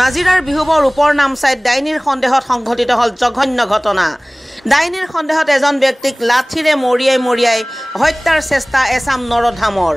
নাজিৰাৰ বিহুবৰ ৰূপৰ নামচাইত ডাইনীৰ সন্দেহত সংঘটিত হ'ল জঘন্য ঘটনা। ডাইনীৰ সন্দেহত এজন ব্যক্তিক লাঠিৰে মৰিয়াই মৰিয়াই হত্যাৰ চেষ্টা এচাম নৰধামৰ।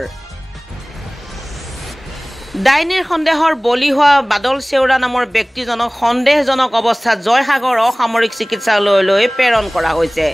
ডাইনীৰ সন্দেহৰ বলি হোৱা বাদল চেউৰা নামৰ ব্যক্তিজনক সন্দেহজনক অৱস্থাত জয়সাগৰ অসামৰিক চিকিৎসালয়লৈ প্ৰেৰণ কৰা হৈছে।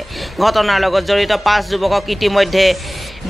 ঘটনাৰ লগত জড়িত পাঁচ যুৱকক ইতিমধ্যে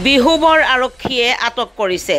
বিহুবৰ আৰক্ষীয়ে আটক কৰিছে।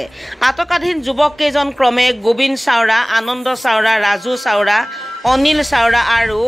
আটকাধীন যুৱককেইজন ক্ৰমে গোবিন্দ চাওৰা আনন্দ চাওৰা ৰাজু চাওৰা অনিল চাওৰা আৰু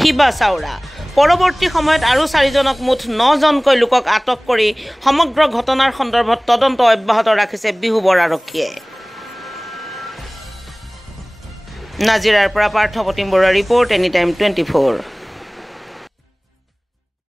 শিৱা চাওৰা। পৰৱৰ্তী সময়ত আৰু চাৰিজনক মুঠ নজনকৈ লোকক আটক কৰি সমগ্ৰ ঘটনাৰ সন্দৰ্ভত তদন্ত অব্যাহত ৰাখিছে বিহুবৰ আৰক্ষীয়ে। নাজিৰাৰ পৰা পাৰ্থপ্ৰতিম বৰুৱাৰ report any time twenty four.